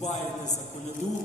дбаєте за коляду,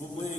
бо ми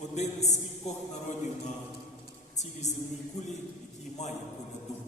один з кількох народів на цілій земній кулі, який має коляду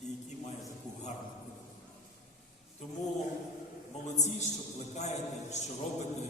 і який має таку гарну коляду. Тому молодці, що плекаєте, що робите.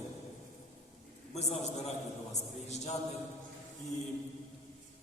Ми завжди раді до вас приїжджати. І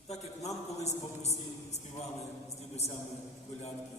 так як нам колись бабусі співали з дідусями колядки,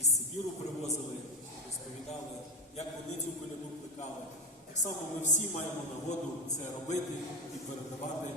із Сибіру привозили, розповідали, як вони цю коляду плекали. Так само ми всі маємо нагоду це робити і передавати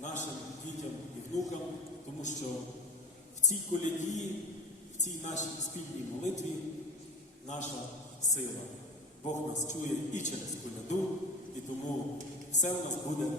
нашим дітям і внукам, тому що в цій коляді, в цій нашій спільній молитві наша сила. Бог нас чує і через коляду, і тому все в нас буде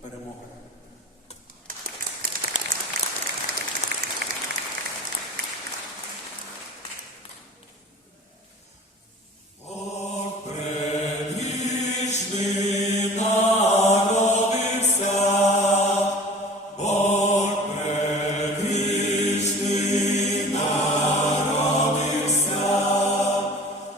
перемога.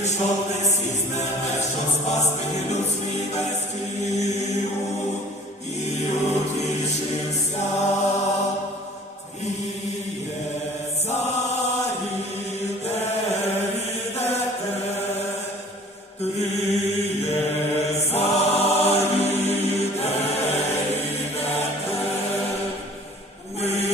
Прийшов Месій з небес, щоб спасти люд свій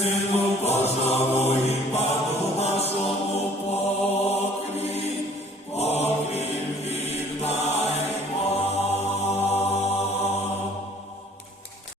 blessing, Lord.